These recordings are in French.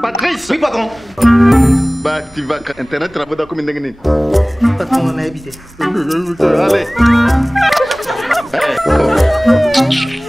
Patrice Oui, patron. Bah, activa Internet na Vodacom ndenge nini Patron, on a habité. Allez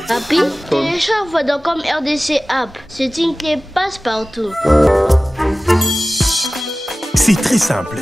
Papi, télécharge Vodacom RDC app. C'est une clé passe-partout. C'est très simple.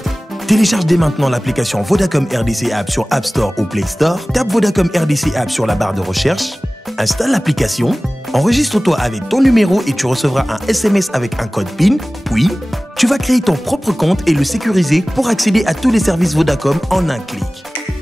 Télécharge dès maintenant l'application Vodacom RDC App sur App Store ou Play Store. Tape Vodacom RDC App sur la barre de recherche. Installe l'application. Enregistre-toi avec ton numéro et tu recevras un SMS avec un code PIN. Puis, tu vas créer ton propre compte et le sécuriser pour accéder à tous les services Vodacom en un clic.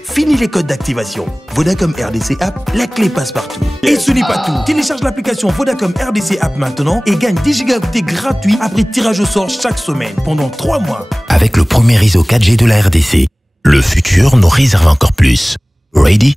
Fini les codes d'activation. Vodacom RDC App, la clé passe partout. Et ce n'est pas tout. Télécharge l'application Vodacom RDC App maintenant et gagne 10 gigaoctets gratuits après tirage au sort chaque semaine pendant 3 mois. Avec le premier réseau 4G de la RDC, le futur nous réserve encore plus. Ready?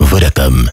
Vodacom.